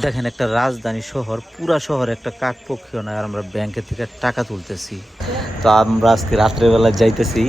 দেখেন একটা রাজধানী শহর পুরা শহর একটা কাক পক্ষীও নয় আর আমরা ব্যাংকের থেকে টাকা তুলতেছি। তো আমরা আজকে রাত্রেবেলা যাইতেছি।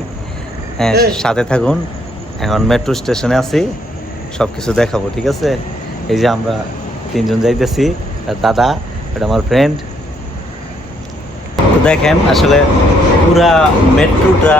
হ্যাঁ সাথে থাকুন এখন মেট্রো স্টেশনে আছি সব কিছু দেখাবো ঠিক আছে? এই যে আমরা তিনজন যাইতেছি দাদা এটা আমার ফ্রেন্ড তো দেখেন আসলে পুরা মেট্রোটা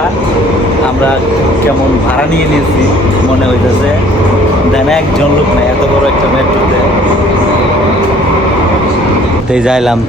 আমরা কেমন ভাড়া নিয়ে নিয়েছি মনে হইতেছে। দেন একজন লোক না এত বড় একটা এই যাইলাম।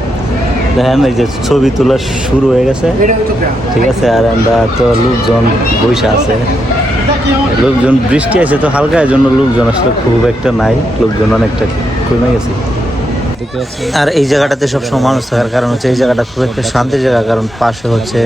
দেখেন এই যে ছবি তোলা শুরু হয়ে গেছে। ঠিক আছে, আর আমরা তো লোকজন বৈশা আছে। লোকজন বৃষ্টি আছে তো হালকা এর জন্য লোকজন আসলে খুব একটা নাই। লোকজন অনেকটা কমে গেছে। আর এই জায়গাটাতে সবসময় মানুষ থাকার কারণ হচ্ছে, এই জায়গাটা খুব একটা শান্তির জায়গা, কারণ পাশে হচ্ছে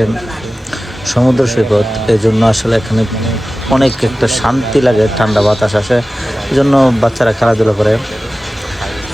সমুদ্র সৈকত। এই জন্য আসলে এখানে অনেক একটা শান্তি লাগে, ঠান্ডা বাতাস আসে। এই জন্য বাচ্চারা খেলাধুলা করে।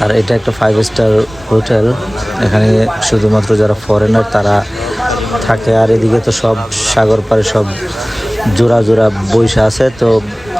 আর এটা একটা ফাইভ স্টার হোটেল এখানে শুধুমাত্র যারা ফরেনার তারা থাকে। আর এদিকে তো সব সাগর পাড়ে সব জোড়া জোড়া বৈশা আছে। তো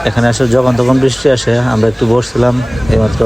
এখানে আসলে যখন তখন বৃষ্টি আসে। আমরা একটু বসছিলাম, এইমাত্র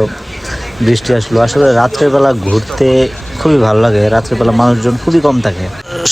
বৃষ্টি আসলো। আসলে রাত্রেবেলা ঘুরতে খুবই ভালো লাগে। রাত্রেবেলা মানুষজন খুবই কম থাকে।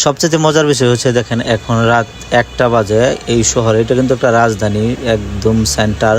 সবচেয়ে মজার বিষয় হচ্ছে, দেখেন এখন রাত একটা বাজে এই শহরে। এটা কিন্তু একটা রাজধানী, একদম সেন্টার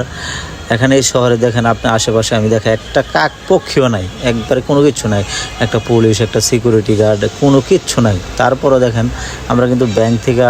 এখানে এই শহরে দেখেন আপনি আশেপাশে আমি দেখে একটা কাক পক্ষীও নাই, একবারে কোনো কিচ্ছু নাই। একটা পুলিশ, একটা সিকিউরিটি গার্ড কোনো কিচ্ছু নাই। তারপরও দেখেন আমরা কিন্তু ব্যাংক থেকে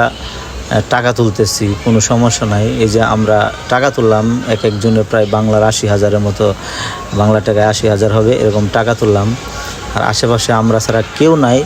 টাকা তুলতেছি, কোনো সমস্যা নাই। এই যে আমরা টাকা তুললাম, এক একজনের প্রায় বাংলার আশি হাজারের মতো বাংলা টাকায় আশি হাজার হবে, এরকম টাকা তুললাম। আর আশেপাশে আমরা ছাড়া কেউ নাই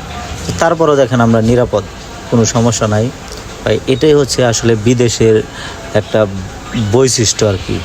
তারপরও দেখেন আমরা নিরাপদ, কোনো সমস্যা নাই। ভাই, এটাই হচ্ছে আসলে বিদেশের একটা বৈশিষ্ট্য আর কি।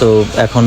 তো এখন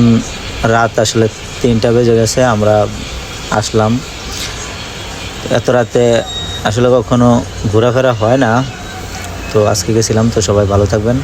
রাত আসলে তিনটা বেজে গেছে, আমরা আসলাম। এত রাতে আসলে কখনো ঘোরাফেরা হয় না, তো আজকে গেছিলাম, তো সবাই ভালো থাকবেন।